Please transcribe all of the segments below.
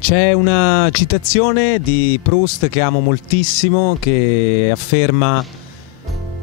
C'è una citazione di Proust che amo moltissimo che afferma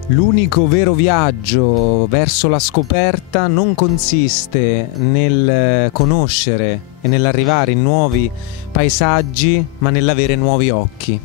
L'unico vero viaggio verso la scoperta non consiste nel conoscere e nell'arrivare in nuovi paesaggi, ma nell'avere nuovi occhi.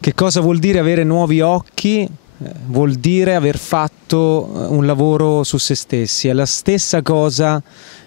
Che cosa vuol dire avere nuovi occhi? Eh, vuol dire aver fatto eh, un lavoro su se stessi. È la stessa cosa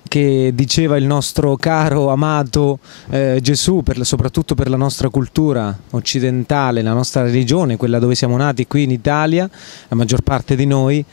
che diceva il nostro caro, amato eh, Gesù, per, soprattutto per la nostra cultura occidentale, la nostra religione, quella dove siamo nati qui in Italia, la maggior parte di noi,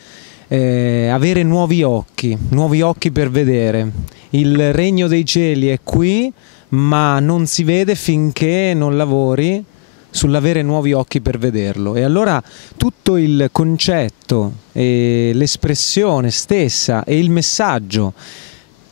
eh, avere nuovi occhi, nuovi occhi per vedere. Il regno dei cieli è qui, ma non si vede finché non lavori sull'avere nuovi occhi per vederlo. E allora tutto il concetto e l'espressione stessa e il messaggio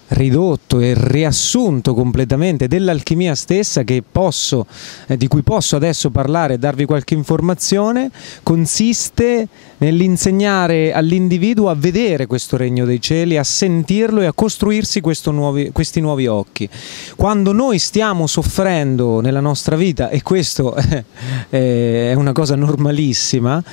ridotto e riassunto completamente dell'alchimia stessa posso, eh, di cui posso adesso parlare e darvi qualche informazione, consiste nell'insegnare all'individuo a vedere questo regno dei cieli, a sentirlo e a costruirsi nuovi, questi nuovi occhi. Quando noi stiamo soffrendo nella nostra vita, e questo è una cosa normalissima,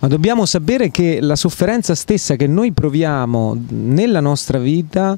ma dobbiamo sapere che la sofferenza stessa che noi proviamo nella nostra vita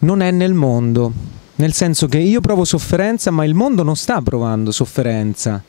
non è nel mondo, nel senso che io provo sofferenza ma il mondo non sta provando sofferenza.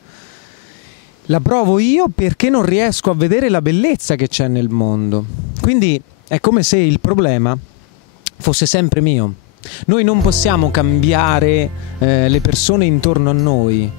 La provo io perché non riesco a vedere la bellezza che c'è nel mondo. Quindi è come se il problema fosse sempre mio. Noi non possiamo cambiare eh, le persone intorno a noi,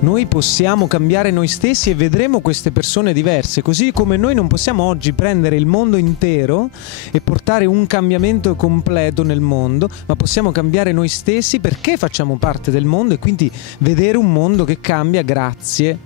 noi possiamo cambiare noi stessi e vedremo queste persone diverse, così come noi non possiamo oggi prendere il mondo intero e portare un cambiamento completo nel mondo, ma possiamo cambiare noi stessi perché facciamo parte del mondo e quindi vedere un mondo che cambia grazie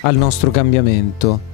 al nostro cambiamento.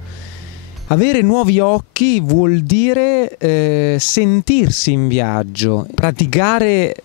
Avere nuovi occhi vuol dire eh, sentirsi in viaggio, praticare,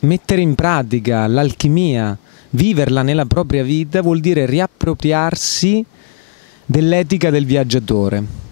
mettere in pratica l'alchimia viverla nella propria vita vuol dire riappropriarsi dell'etica del viaggiatore.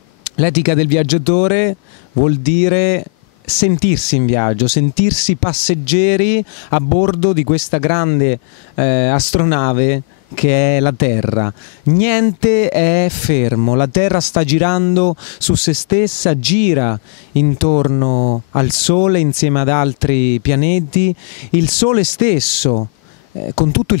L'etica del viaggiatore vuol dire sentirsi in viaggio, sentirsi passeggeri a bordo di questa grande eh, astronave che è la Terra. Niente è fermo, la Terra sta girando su se stessa, gira intorno al Sole insieme ad altri pianeti, il Sole stesso eh, con tutto il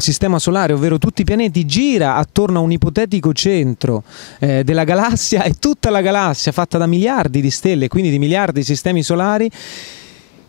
sistema solare, ovvero tutti i pianeti, gira attorno a un ipotetico centro eh, della galassia e tutta la galassia fatta da miliardi di stelle, quindi di miliardi di sistemi solari,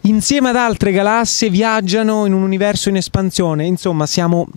insieme ad altre galassie viaggiano in un universo in espansione. Insomma, siamo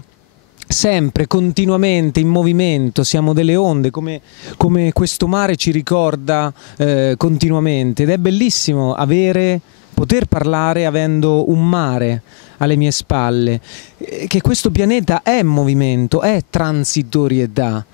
sempre, continuamente in movimento, siamo delle onde come, come questo mare ci ricorda eh, continuamente ed è bellissimo avere, poter parlare avendo un mare alle mie spalle, eh, che questo pianeta è movimento, è transitorietà,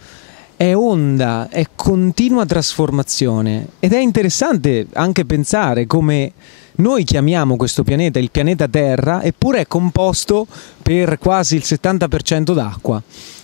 è onda, è continua trasformazione ed è interessante anche pensare come noi chiamiamo questo pianeta il pianeta Terra, eppure è composto per quasi il 70% d'acqua.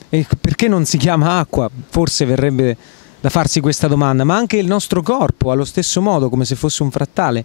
E perché non si chiama acqua? Forse verrebbe da farsi questa domanda, ma anche il nostro corpo allo stesso modo, come se fosse un frattale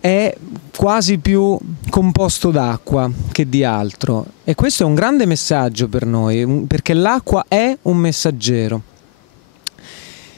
è quasi più composto d'acqua che di altro e questo è un grande messaggio per noi perché l'acqua è un messaggero.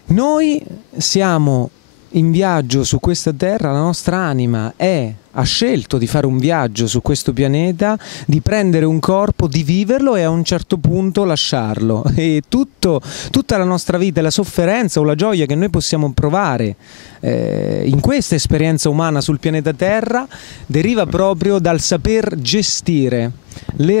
Noi siamo in viaggio su questa terra, la nostra anima è ha scelto di fare un viaggio su questo pianeta, di prendere un corpo, di viverlo e a un certo punto lasciarlo. E tutto, tutta la nostra vita, la sofferenza o la gioia che noi possiamo provare eh, in questa esperienza umana sul pianeta Terra deriva proprio dal saper gestire le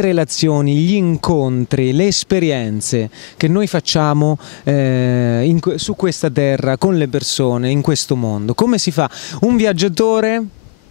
relazioni, gli incontri, le esperienze che noi facciamo eh, in, su questa terra con le persone, in questo mondo. Come si fa? Un viaggiatore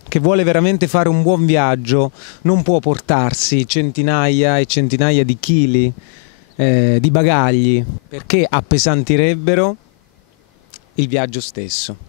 che vuole veramente fare un buon viaggio non può portarsi centinaia e centinaia di chili eh, di bagagli perché appesantirebbero il viaggio stesso.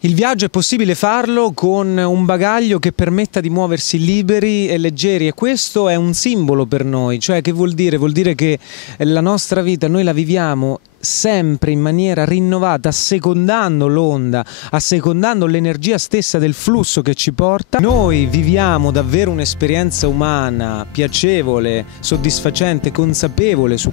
Il viaggio è possibile farlo con un bagaglio che permetta di muoversi liberi e leggeri e questo è un simbolo per noi, cioè che vuol dire? Vuol dire che la nostra vita noi la viviamo sempre in maniera rinnovata, assecondando l'onda, assecondando l'energia stessa del flusso che ci porta, noi viviamo davvero un'esperienza umana piacevole, soddisfacente, consapevole su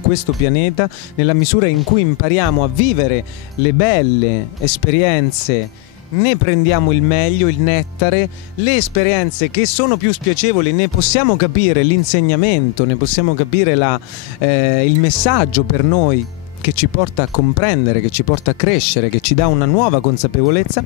questo pianeta nella misura in cui impariamo a vivere le belle esperienze. Ne prendiamo il meglio, il nettare, le esperienze che sono più spiacevoli, ne possiamo capire l'insegnamento, ne possiamo capire la, eh, il messaggio per noi che ci porta a comprendere, che ci porta a crescere, che ci dà una nuova consapevolezza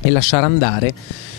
e lasciare andare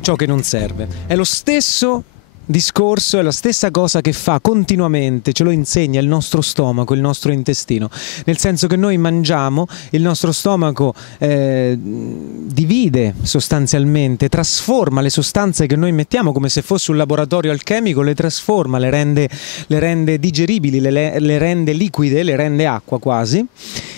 ciò che non serve. È lo stesso discorso è la stessa cosa che fa continuamente, ce lo insegna il nostro stomaco, il nostro intestino, nel senso che noi mangiamo, il nostro stomaco eh, divide sostanzialmente, trasforma le sostanze che noi mettiamo come se fosse un laboratorio alchemico, le trasforma, le rende, le rende digeribili, le, le rende liquide, le rende acqua quasi.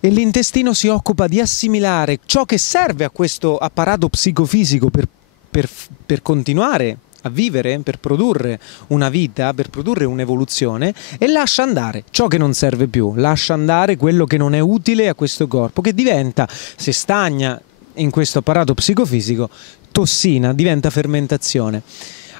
E l'intestino si occupa di assimilare ciò che serve a questo apparato psicofisico per, per, per continuare a vivere, per produrre una vita, per produrre un'evoluzione e lascia andare ciò che non serve più, lascia andare quello che non è utile a questo corpo, che diventa, se stagna in questo apparato psicofisico, tossina, diventa fermentazione.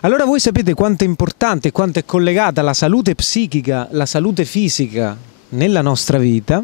Allora voi sapete quanto è importante, quanto è collegata la salute psichica, la salute fisica nella nostra vita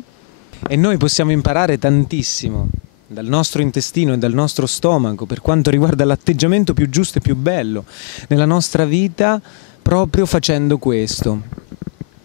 e noi possiamo imparare tantissimo dal nostro intestino e dal nostro stomaco per quanto riguarda l'atteggiamento più giusto e più bello nella nostra vita proprio facendo questo.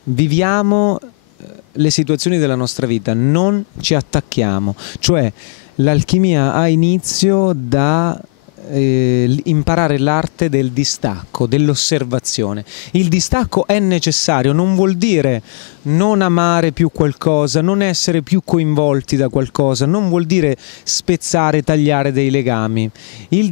Viviamo eh, le situazioni della nostra vita, non ci attacchiamo, cioè l'alchimia ha inizio da eh, imparare l'arte del distacco, dell'osservazione. Il distacco è necessario, non vuol dire non amare più qualcosa, non essere più coinvolti da qualcosa, non vuol dire spezzare, tagliare dei legami. Il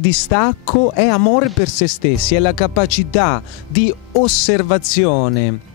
distacco è amore per se stessi, è la capacità di osservazione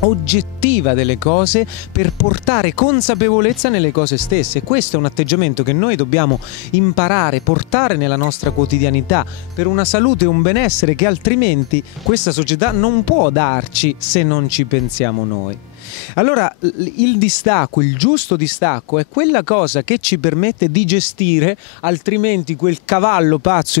oggettiva delle cose per portare consapevolezza nelle cose stesse. Questo è un atteggiamento che noi dobbiamo imparare, portare nella nostra quotidianità per una salute e un benessere che altrimenti questa società non può darci se non ci pensiamo noi. Allora il distacco, il giusto distacco è quella cosa che ci permette di gestire altrimenti quel cavallo pazzo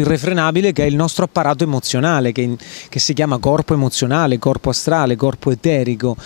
irrefrenabile che è il nostro apparato emozionale, che, che si chiama corpo emozionale, corpo astrale, corpo eterico,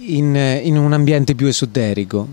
in, in un ambiente più esoterico.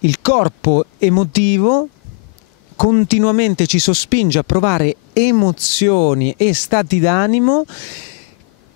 Il corpo emotivo continuamente ci sospinge a provare emozioni e stati d'animo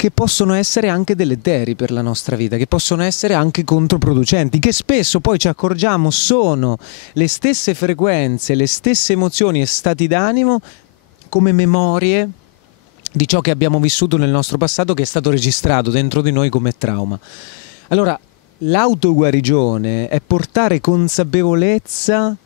che possono essere anche deleteri per la nostra vita, che possono essere anche controproducenti, che spesso poi ci accorgiamo sono le stesse frequenze, le stesse emozioni e stati d'animo come memorie di ciò che abbiamo vissuto nel nostro passato che è stato registrato dentro di noi come trauma. Allora, l'autoguarigione è portare consapevolezza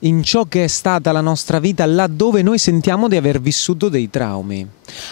in ciò che è stata la nostra vita laddove noi sentiamo di aver vissuto dei traumi.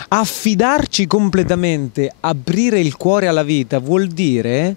Affidarci completamente, aprire il cuore alla vita vuol dire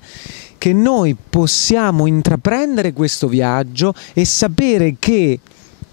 che noi possiamo intraprendere questo viaggio e sapere che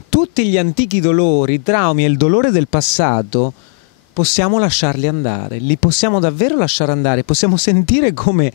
tutti gli antichi dolori, i traumi e il dolore del passato possiamo lasciarli andare, li possiamo davvero lasciare andare, possiamo sentire come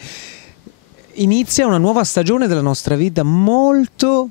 inizia una nuova stagione della nostra vita molto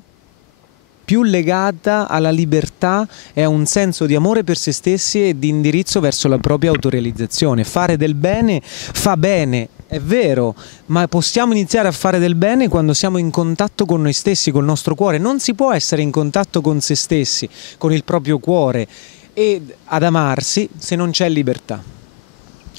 più legata alla libertà e a un senso di amore per se stessi e di indirizzo verso la propria autorealizzazione. Fare del bene fa bene, è vero, ma possiamo iniziare a fare del bene quando siamo in contatto con noi stessi, col nostro cuore. Non si può essere in contatto con se stessi, con il proprio cuore e ad amarsi se non c'è libertà.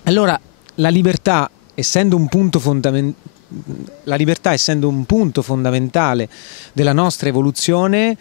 Allora, la libertà, essendo un punto la libertà essendo un punto fondamentale della nostra evoluzione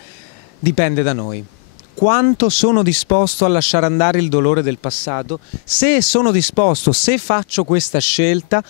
dipende da noi. Quanto sono disposto a lasciare andare il dolore del passato? Se sono disposto, se faccio questa scelta,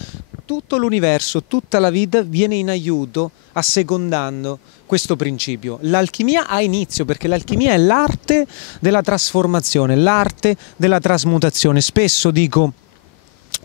tutto l'universo, tutta la vita viene in aiuto assecondando questo principio. L'alchimia ha inizio perché l'alchimia è l'arte della trasformazione, l'arte della trasmutazione. Spesso dico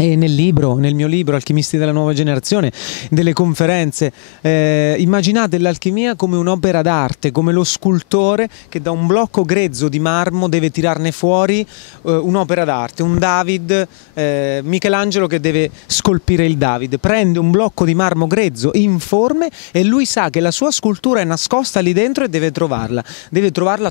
e nel libro, nel mio libro Alchimisti della nuova generazione, delle conferenze, eh, immaginate l'alchimia come un'opera d'arte, come lo scultore che da un blocco grezzo di marmo deve tirarne fuori eh, un'opera d'arte, un David, eh, Michelangelo che deve scolpire il David, prende un blocco di marmo grezzo informe e lui sa che la sua scultura è nascosta lì dentro e deve trovarla, deve trovarla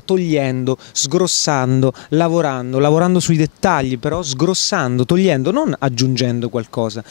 togliendo, sgrossando, lavorando, lavorando sui dettagli, però sgrossando, togliendo, non aggiungendo aggiungendo qualcosa.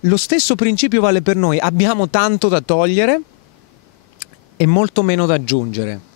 Lo stesso principio vale per noi, abbiamo tanto da togliere e molto meno da aggiungere.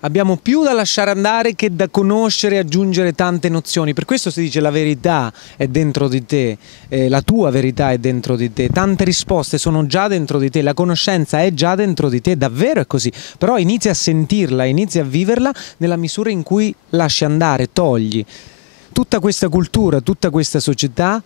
Abbiamo più da lasciare andare che da conoscere e aggiungere tante nozioni. Per questo si dice la verità è dentro di te, eh, la tua verità è dentro di te, tante risposte sono già dentro di te, la conoscenza è già dentro di te, davvero è così. Però inizi a sentirla, inizi a viverla nella misura in cui lasci andare, togli tutta questa cultura, tutta questa società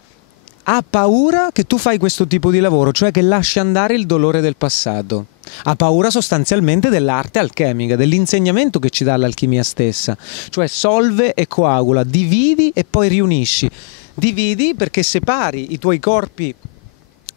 ha paura che tu fai questo tipo di lavoro, cioè che lasci andare il dolore del passato. Ha paura sostanzialmente dell'arte alchemica, dell'insegnamento che ci dà l'alchimia stessa, cioè solve e coagula, dividi e poi riunisci. Dividi perché separi i tuoi corpi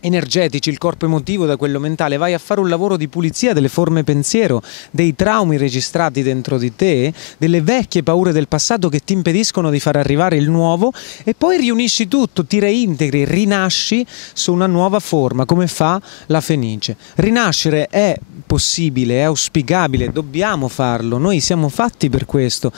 energetici, il corpo emotivo da quello mentale, vai a fare un lavoro di pulizia delle forme pensiero, dei traumi registrati dentro di te, delle vecchie paure del passato che ti impediscono di far arrivare il nuovo e poi riunisci tutto, ti reintegri, rinasci su una nuova forma, come fa la Fenice. Rinascere è possibile, è auspicabile, dobbiamo farlo, noi siamo fatti per questo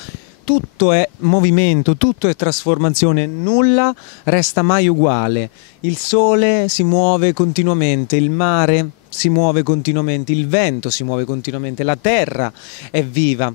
tutto è movimento, tutto è trasformazione, nulla resta mai uguale. Il sole si muove continuamente, il mare si muove continuamente, il vento si muove continuamente, la terra è viva.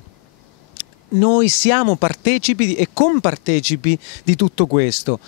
Noi siamo partecipi e compartecipi di tutto questo.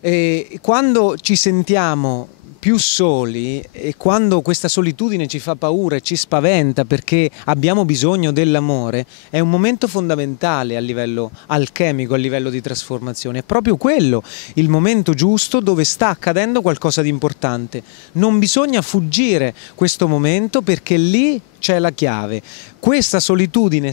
E quando ci sentiamo più soli e quando questa solitudine ci fa paura e ci spaventa perché abbiamo bisogno dell'amore, è un momento fondamentale a livello alchemico, a livello di trasformazione. È proprio quello il momento giusto dove sta accadendo qualcosa di importante. Non bisogna fuggire questo momento perché lì c'è la chiave. Questa solitudine,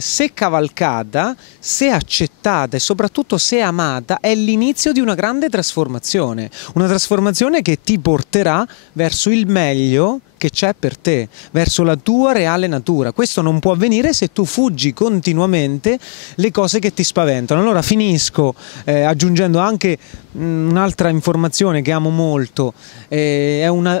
se cavalcata, se accettata e soprattutto se amata, è l'inizio di una grande trasformazione. Una trasformazione che ti porterà verso il meglio che c'è per te, verso la tua reale natura. Questo non può avvenire se tu fuggi continuamente le cose che ti spaventano. Allora finisco eh, aggiungendo anche mm, un'altra informazione che amo molto, eh, è una,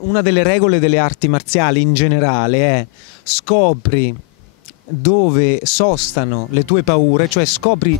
una delle regole delle arti marziali in generale, è scopri dove sostano le tue paure, cioè scopri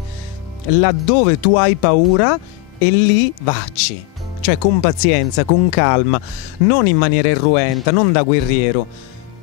laddove tu hai paura e lì vacci. Cioè con pazienza, con calma, non in maniera irruenta, non da guerriero,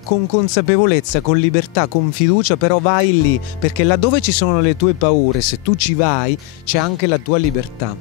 con consapevolezza, con libertà, con fiducia, però vai lì, perché laddove ci sono le tue paure, se tu ci vai, c'è anche la tua libertà.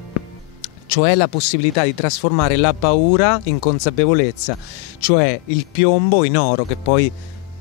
Cioè la possibilità di trasformare la paura in consapevolezza, cioè il piombo in oro, che poi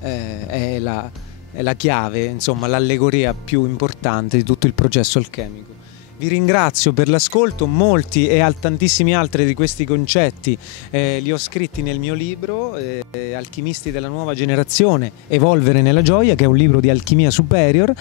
eh, è, la, è la chiave, insomma, l'allegoria più importante di tutto il processo alchemico. Vi ringrazio per l'ascolto, molti e tantissimi altri di questi concetti eh, li ho scritti nel mio libro eh, Alchimisti della nuova generazione, Evolvere nella gioia, che è un libro di alchimia superior.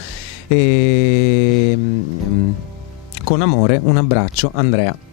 E, mm, con amore, un abbraccio, Andrea.